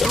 You've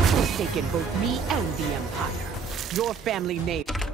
forsaken both me and the Empire. Your family name...